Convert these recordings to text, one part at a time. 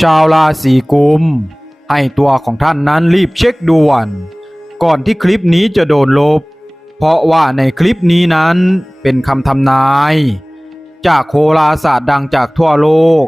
ชาวราศีกุม ให้ตัวของท่านนั้นรีบเช็คด่วน ก่อนที่คลิปนี้จะโดนลบ เพราะว่าในคลิปนี้นั้นเป็นคำทำนาย จากโหราศาสตร์ดังจากทั่วโลก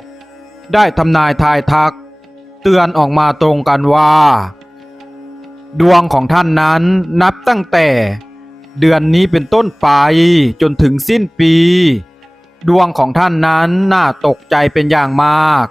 ได้ทำนายทายทัก เตือนออกมาตรงกันว่า ดวงของท่านนั้นนับตั้งแต่เดือนนี้เป็นต้นไปจนถึงสิ้นปี ดวงของท่านนั้นน่าตกใจเป็นอย่างมาก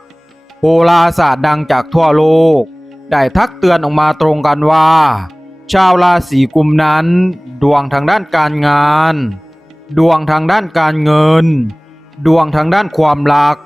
โหราศาสตร์ดังจากทั่วโลก ได้ทักเตือนออกมาตรงกันว่า ชาวราศีกุมนั้น ดวงทางด้านการงาน ดวงทางด้านการเงิน ดวงทางด้านความรัก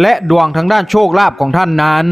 และดวงทางด้านโชคลาภของท่านนั้น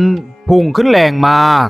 พุ่งขึ้นแรงมาก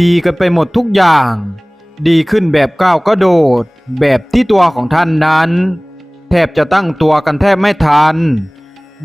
ดีกันไปหมดทุกอย่าง ดีขึ้นแบบก้าวกระโดด แบบที่ตัวของท่านนั้น แทบจะตั้งตัวกันแทบไม่ทัน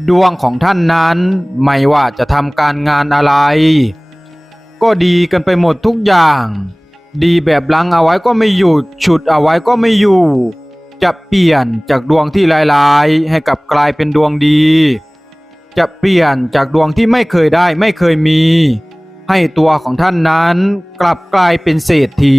ดวงของท่านนั้นไม่ว่าจะทำการงานอะไร ก็ดีกันไปหมดทุกอย่าง ดีแบบลังเอาไว้ก็ไม่หยุดฉุดเอาไว้ก็ไม่อยู่ จะเปลี่ยนจากดวงที่ลายๆให้กลับกลายเป็นดวงดี จะเปลี่ยนจากดวงที่ไม่เคยได้ไม่เคยมี ให้ตัวของท่านนั้นกลับกลายเป็นเศรษฐี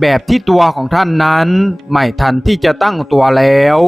แบบที่ตัวของท่านนั้นไม่ทันที่จะตั้งตัวแล้ว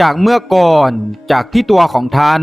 จากเมื่อก่อนจากที่ตัวของท่าน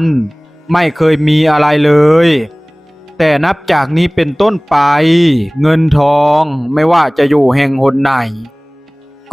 ไม่เคยมีอะไรเลย แต่นับจากนี้เป็นต้นไป เงินทองไม่ว่าจะอยู่แห่งหนไหน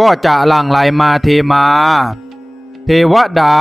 ก็จะหลั่งไหลมาเทมา เทวดา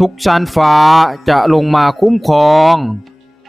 ทุกชั้นฟ้าจะลงมาคุ้มครอง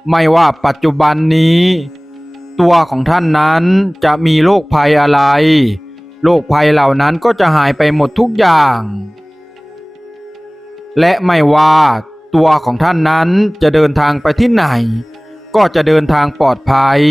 ไม่ว่าปัจจุบันนี้ ตัวของท่านนั้นจะมีโรคภัยอะไรโรคภัยเหล่านั้นก็จะหายไปหมดทุกอย่าง และไม่ว่าตัวของท่านนั้นจะเดินทางไปที่ไหน ก็จะเดินทางปลอดภัย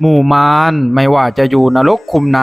หมู่มารไม่ว่าจะอยู่นรกคุมใน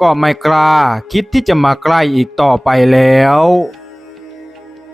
ก็ไม่กล้าคิดที่จะมาใกล้อีกต่อไปแล้ว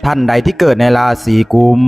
ท่านใดที่เกิดในราศีกุม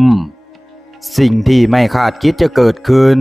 สิ่งที่ไม่คาดคิดจะเกิดขึ้น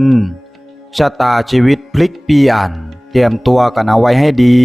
ชะตาชีวิตพลิกเปลี่ยน เตรียมตัวกันเอาไว้ให้ดี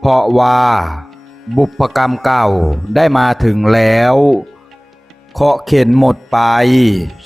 เพราะว่า บุพกรรมเก่าได้มาถึงแล้วเคาะเข็นหมดไป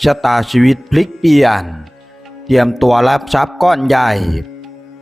ชะตาชีวิตพลิกเปลี่ยน เตรียมตัวรับทรัพย์ก้อนใหญ่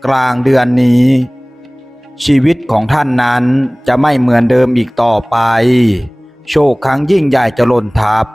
กลางเดือนนี้ ชีวิตของท่านนั้นจะไม่เหมือนเดิมอีกต่อไป โชคครั้งยิ่งใหญ่จะล่นทับ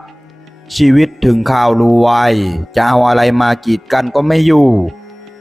ชีวิตถึงข่าวรวยจะเอาอะไรมากีดกันก็ไม่อยู่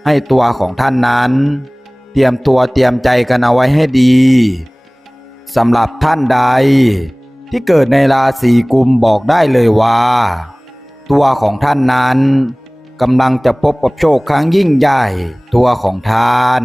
ให้ตัวของท่านนั้น เตรียมตัวเตรียมใจกันเอาไว้ให้ดี สำหรับท่านใด ที่เกิดในราศีกุมบอกได้เลยว่า ตัวของท่านนั้นกำลังจะพบกับโชคครั้งยิ่งใหญ่ ตัวของท่าน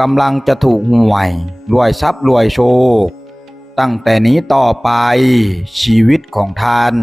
กำลังจะถูกหวยรวยทรัพย์รวยโชค ตั้งแต่นี้ต่อไปชีวิตของท่าน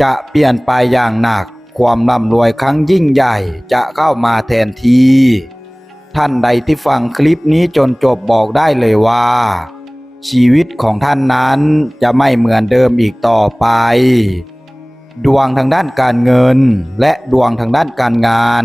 จะเปลี่ยนไปอย่างหนักความร่ำรวยครั้งยิ่งใหญ่จะเข้ามาแทนที่ท่านใดที่ฟังคลิปนี้จนจบบอกได้เลยว่า ชีวิตของท่านนั้นจะไม่เหมือนเดิมอีกต่อไป ดวงทางด้านการเงินและดวงทางด้านการงาน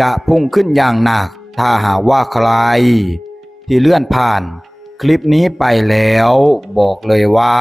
จะพุ่งขึ้นอย่างหนักถ้าหากว่าใคร ที่เลื่อนผ่านคลิปนี้ไปแล้วบอกเลยว่า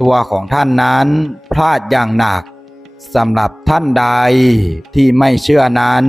ตัวของท่านนั้นพลาดอย่างหนักสำหรับท่านใดที่ไม่เชื่อนั้น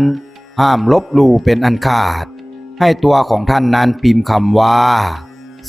ห้ามลบลู่เป็นอันขาด ให้ตัวของท่านนั้นพิมพ์คำว่า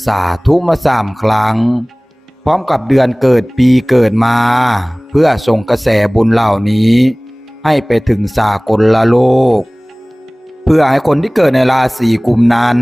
สาธุมาสามครั้ง พร้อมกับเดือนเกิดปีเกิดมา เพื่อส่งกระแสบุญเหล่านี้ ให้ไปถึงสากลละโลก เพื่อให้คนที่เกิดในราศีกุมนั้น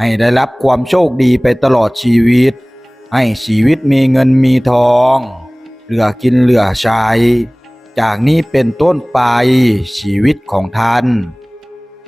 ให้ได้รับความโชคดีไปตลอดชีวิต ให้ชีวิตมีเงินมีทอง เหลือกินเหลือใช้ จากนี้เป็นต้นไปชีวิตของท่าน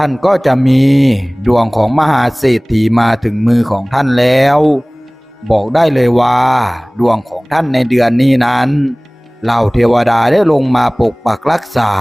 ท่านก็จะมีดวงของมหาเศรษฐีมาถึงมือของท่านแล้ว บอกได้เลยว่า ดวงของท่านในเดือนนี้นั้นเหล่าเทวดาได้ลงมาปกปักรักษา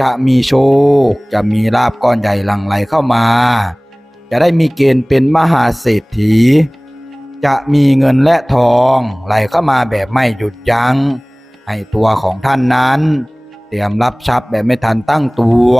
จะมีโชค จะมีลาบก้อนใหญ่หลั่งไหลเข้ามา จะได้มีเกณฑ์เป็นมหาเศรษฐี จะมีเงินและทองไหลเข้ามาแบบไม่หยุดยัง้ง ให้ตัวของท่านนั้น เตรียมรับทรัพย์แบบไม่ทันตั้งตัว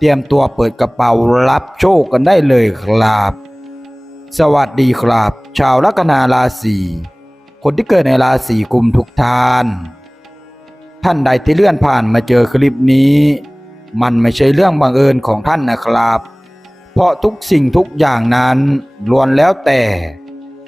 เตรียมตัวเปิดกระเป๋ารับโชคกันได้เลยครับ สวัสดีครับ ชาวลัคนาราศีคนที่เกิดในราศีกุมทุกท่าน ท่านใดที่เลื่อนผ่านมาเจอคลิปนี้ มันไม่ใช่เรื่องบังเอิญของท่านนะครับ เพราะทุกสิ่งทุกอย่างนั้นล้วนแล้วแต่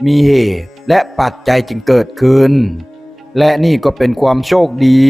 มีเหตุและปัจจัยจึงเกิดขึ้น และนี่ก็เป็นความโชคดี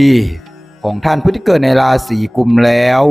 ของท่านผู้ที่เกิดในราศีกุมแล้ว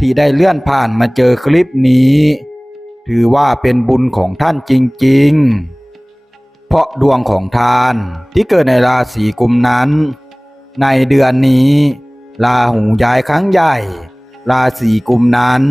ที่ได้เลื่อนผ่านมาเจอคลิปนี้ ถือว่าเป็นบุญของท่านจริง ๆ เพราะดวงของท่านที่เกิดในราศีกุมนั้น ในเดือนนี้ลาหูย้ายครั้งใหญ่ ราศีกุมนั้น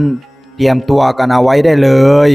เตรียมตัวกันเอาไว้ได้เลย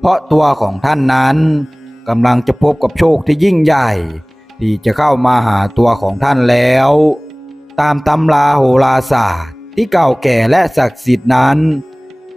เพราะตัวของท่านนั้นกำลังจะพบกับโชคที่ยิ่งใหญ่ ที่จะเข้ามาหาตัวของท่านแล้ว ตามตำราโหราศาสตร์ ที่เก่าแก่และศักดิ์สิทธิ์นั้น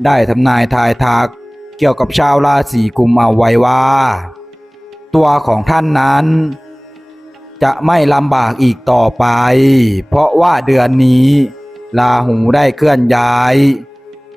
ได้ทำนายทายทักเกี่ยวกับชาวราศีกุมเอาไว้ว่า ตัวของท่านนั้น จะไม่ลำบากอีกต่อไป เพราะว่าเดือนนี้ลาหูได้เคลื่อนย้าย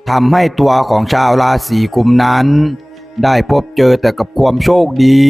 ทำให้ตัวของชาวราศีกุมนั้น ได้พบเจอแต่กับความโชคดี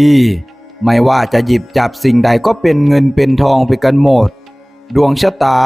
ไม่ว่าจะหยิบจับสิ่งใดก็เป็นเงินเป็นทองไปกันหมด ดวงชะตา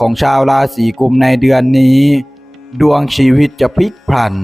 ของชาวราศีกุมในเดือนนี้ ดวงชีวิตจะพลิกผัน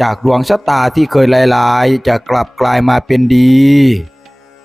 จากดวงชะตาที่เคยลายๆ จะกลับกลายมาเป็นดี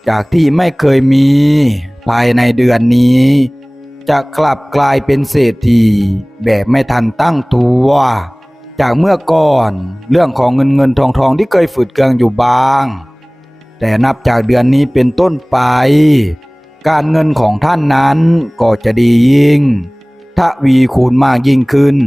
จากที่ไม่เคยมี ภายในเดือนนี้ จะกลับกลายเป็นเศรษฐีแบบไม่ทันตั้งตัวจากเมื่อก่อนเรื่องของเงินเงินทองทองที่เคยฝืดเคืองอยู่บ้าง แต่นับจากเดือนนี้เป็นต้นไป การเงินของท่านนั้นก็จะดียิ่งทวีคูณมากยิ่งขึ้น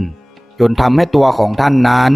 จนทำให้ตัวของท่านนั้น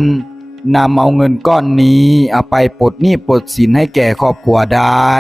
นำเอาเงินก้อนนี้เอาไปปลดหนี้ปลดสินให้แก่ครอบครัวได้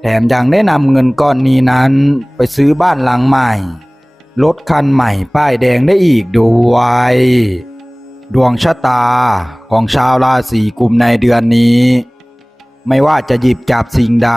แถมยังได้นำเงินก้อนนี้นั้นไปซื้อบ้านหลังใหม่รถคันใหม่ป้ายแดงได้อีกด้วยดวงชะตาของชาวราศีกุมในเดือนนี้ ไม่ว่าจะหยิบจับสิ่งใด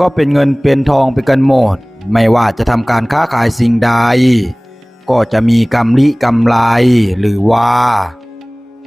ก็เป็นเงินเป็นทองไปกันหมด ไม่ว่าจะทำการค้าขายสิ่งใด ก็จะมีกำลิกำไรหรือว่า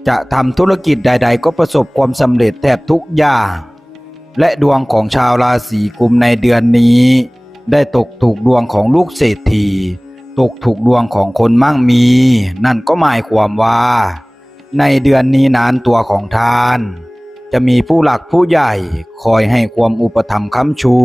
จะทำธุรกิจใด ๆ ก็ประสบความสำเร็จแทบทุกอย่างและดวงของชาวราศีกุมในเดือนนี้ ได้ตกถูกดวงของลูกเศรษฐี ตกถูกดวงของคนมั่งมี นั่นก็หมายความว่า ในเดือนนี้นั้นตัวของท่าน จะมีผู้หลักผู้ใหญ่คอยให้ความอุปถัมภ์ค้ำชู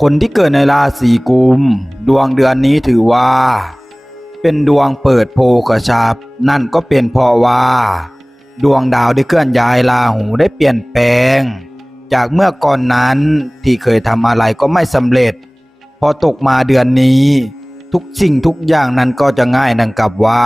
คนที่เกิดในราศีกุม ดวงเดือนนี้ถือว่า เป็นดวงเปิดโพกชับ นั่นก็เป็นเพราะว่า ดวงดาวได้เคลื่อนย้ายราหูได้เปลี่ยนแปลง จากเมื่อก่อนนั้นที่เคยทำอะไรก็ไม่สำเร็จ พอตกมาเดือนนี้ ทุกสิ่งทุกอย่างนั้นก็จะง่ายดังกับว่า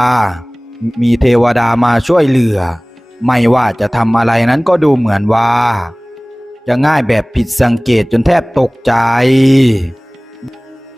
มีเทวดามาช่วยเหลือ ไม่ว่าจะทำอะไรนั้นก็ดูเหมือนว่า จะง่ายแบบผิดสังเกตจนแทบตกใจ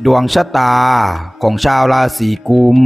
ดวงชะตาของชาวราศีกุม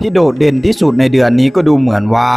ที่โดดเด่นที่สุดในเดือนนี้ก็ดูเหมือนว่า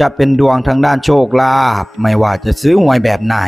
จะเป็นดวงทางด้านโชคลาภไม่ว่าจะซื้อหวยแบบไหน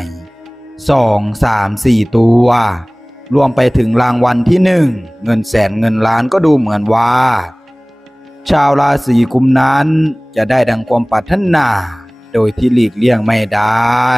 สองสามสี่ตัว รวมไปถึงรางวัลที่หนึ่งเงินแสนเงินล้านก็ดูเหมือนว่า ชาวราศีกุมนั้นจะได้ดังความปรารถนา โดยที่หลีกเลี่ยงไม่ได้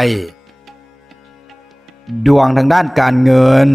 ดวงทางด้านการเงิน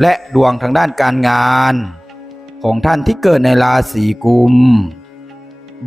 และดวงทางด้านการงาน ของท่านที่เกิดในราศีกุม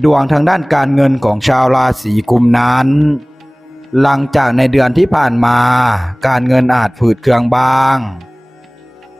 ดวงทางด้านการเงินของชาวราศีกุมนั้น หลังจากในเดือนที่ผ่านมา การเงินอาจฝืดเคืองบ้าง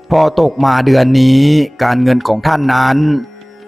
พอตกมาเดือนนี้การเงินของท่านนั้น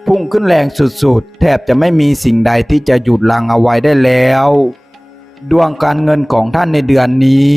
พุ่งขึ้นแรงสุดๆ แทบจะไม่มีสิ่งใดที่จะหยุดลังเอาไว้ได้แล้ว ดวงการเงินของท่านในเดือนนี้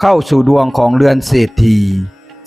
เข้าสู่ดวงของเรือนเศรษฐี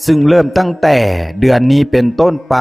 ซึ่งเริ่มตั้งแต่เดือนนี้เป็นต้นไป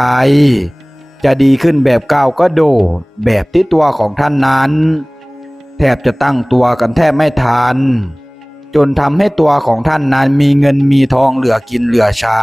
จะดีขึ้นแบบก้าวก็โดดแบบที่ตัวของท่านนั้น แทบจะตั้งตัวกันแทบไม่ทันจนทำให้ตัวของท่านนั้นมีเงินมีทองเหลือกินเหลือใช้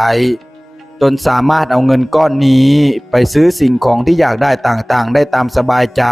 จนสามารถเอาเงินก้อนนี้ไปซื้อสิ่งของที่อยากได้ต่างๆ ได้ตามสบายใจ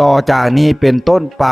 ต่อจากนี้เป็นต้นไป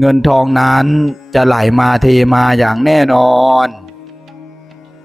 เงินทองนั้นจะไหลมาเทมาอย่างแน่นอน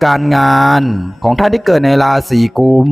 การงานของท่านที่เกิดในราศีกุม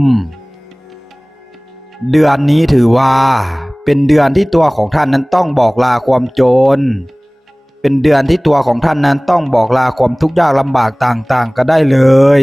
เดือนนี้ถือว่าเป็นเดือนที่ตัวของท่านนั้นต้องบอกลาความจนเป็นเดือนที่ตัวของท่านนั้นต้องบอกลาความทุกข์ยากลำบากต่างๆ ก็ได้เลย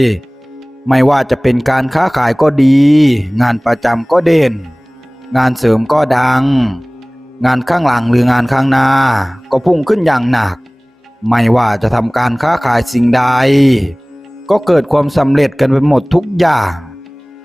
ไม่ว่าจะเป็นการค้าขายก็ดี งานประจำก็เด่น งานเสริมก็ดัง งานข้างหลังหรืองานข้างหน้า ก็พุ่งขึ้นอย่างหนัก ไม่ว่าจะทำการค้าขายสิ่งใด ก็เกิดความสำเร็จกันไปหมดทุกอย่าง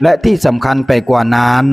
และที่สำคัญไปกว่านั้น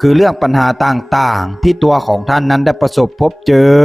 คือเรื่องปัญหาต่างๆ ที่ตัวของท่านนั้นได้ประสบพบเจอ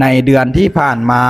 ในเดือนที่ผ่านมา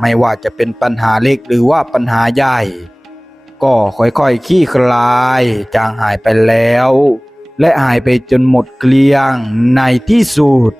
ไม่ว่าจะเป็นปัญหาเล็กหรือว่าปัญหาใหญ่ ก็ค่อยๆขี้คลายจางหายไปแล้ว และหายไปจนหมดเกลี้ยงในที่สุด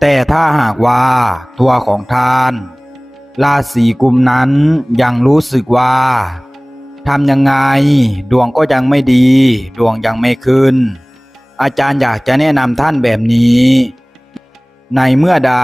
แต่ถ้าหากว่าตัวของท่าน ราศีกุมนั้นยังรู้สึกว่าทำยังไงดวงก็ยังไม่ดี ดวงยังไม่ขึ้น อาจารย์อยากจะแนะนำท่านแบบนี้ ในเมื่อใด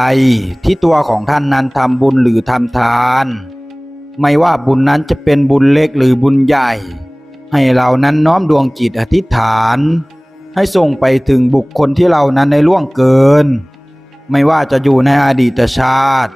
ที่ตัวของท่านนั้นทำบุญหรือทำทาน ไม่ว่าบุญนั้นจะเป็นบุญเล็กหรือบุญใหญ่ ให้เรานั้นน้อมดวงจิตอธิษฐาน ให้ส่งไปถึงบุคคลที่เรานั้นในล่วงเกิน ไม่ว่าจะอยู่ในอดีตชาติ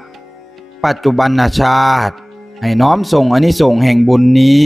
ปัจจุบันชาติ ให้น้อมส่งอานิสงส์แห่งบุญนี้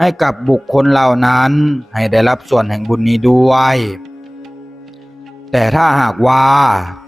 ให้กับบุคคลเหล่านั้นให้ได้รับส่วนแห่งบุญนี้ด้วย แต่ถ้าหากว่า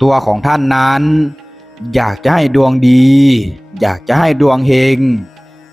ตัวของท่านนั้น อยากจะให้ดวงดี อยากจะให้ดวงเฮง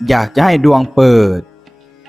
อยากจะให้ดวงเปิด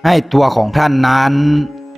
ให้ตัวของท่านนั้น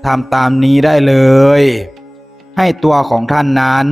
ทำตามนี้ได้เลย ให้ตัวของท่านนั้น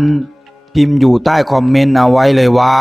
พิมพ์อยู่ใต้คอมเมนต์เอาไว้เลยว่า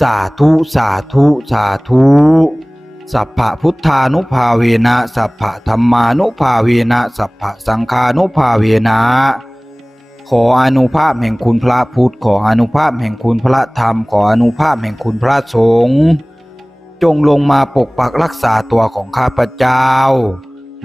สาธุสาธุสาธุสัพพะพุทธานุภาเวนะ สัพพะธรรมานุภาเวนะ สัพพะสังฆานุภาเวนะ ขออนุภาพแห่งคุณพระพุทธ ขออนุภาพแห่งคุณพระธรรม ขออนุภาพแห่งคุณพระสงฆ์จงลงมาปกปักรักษาตัวของข้าพเจ้า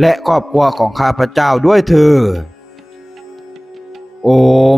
และครอบครัวของข้าพเจ้าด้วยเถิดโอ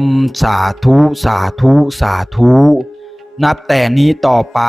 ม สาธุสาธุสาธุนับแต่นี้ต่อไป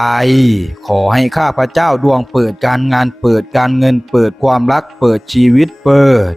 ขอให้ข้าพเจ้าดวงเปิดการงานเปิดการเงินเปิดความรักเปิดชีวิตเปิด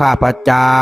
ข้าพเจ้า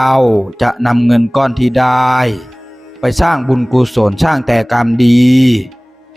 จะนำเงินก้อนที่ได้ ไปสร้างบุญกุศลสร้างแต่กรรมดี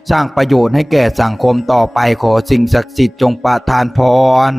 สร้างประโยชน์ให้แก่สังคมต่อไปขอสิ่งศักดิ์สิทธิ์จงประทานพร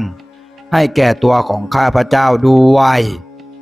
ให้แก่ตัวของข้าพเจ้าด้วย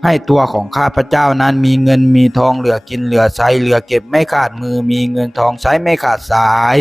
ให้ตัวของข้าพเจ้านั้นมีเงินมีทองเหลือกินเหลือใช้เหลือเก็บไม่ขาดมือมีเงินทองใช้ไม่ขาดสาย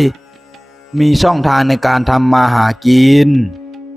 มีช่องทางในการทำมาหากิน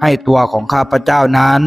ให้ตัวของข้าพเจ้านั้น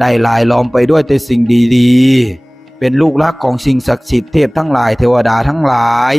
ได้ลายล้อมไปด้วยแต่สิ่งดีๆ เป็นลูกรักของสิ่งศักดิ์สิทธิ์เทพทั้งหลายเทวดาทั้งหลาย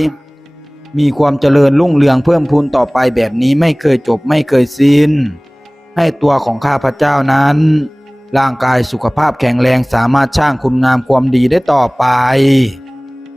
มีความเจริญรุ่งเรืองเพิ่มพูนต่อไปแบบนี้ไม่เคยจบไม่เคยสิ้น ให้ตัวของข้าพเจ้านั้น ร่างกายสุขภาพแข็งแรงสามารถสร้างคุณงามความดีได้ต่อไป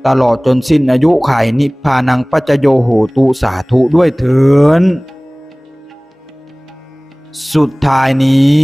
ตลอดจนสิ้นอายุไขนิพพานังปัจจโยโหตุสาธุด้วยเถินสุดท้ายนี้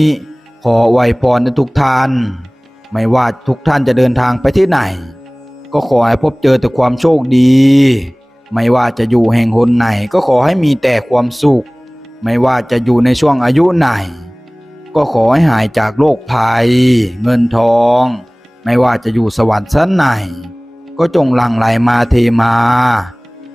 ขอไวยพรในทุกท่าน ไม่ว่าทุกท่านจะเดินทางไปที่ไหน ก็ขอให้พบเจอแต่ความโชคดี ไม่ว่าจะอยู่แห่งหนไหน ก็ขอให้มีแต่ความสุข ไม่ว่าจะอยู่ในช่วงอายุไหน ก็ขอให้หายจากโรคภัย เงินทอง ไม่ว่าจะอยู่สวรรค์ชั้นไหน ก็จงหลั่งไหลมาเทมา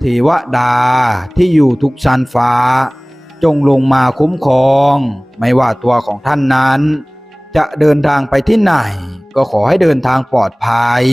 เทวดาที่อยู่ทุกชั้นฟ้า จงลงมาคุ้มครอง ไม่ว่าตัวของท่านนั้น จะเดินทางไปที่ไหน ก็ขอให้เดินทางปลอดภัย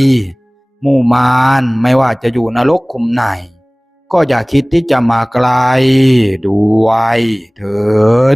มู่มารไม่ว่าจะอยู่นรกคุมไหน ก็อย่าคิดที่จะมาไกลด้วยเถิ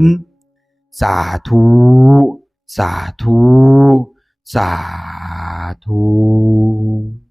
นสาธุ สาธุ สาธุ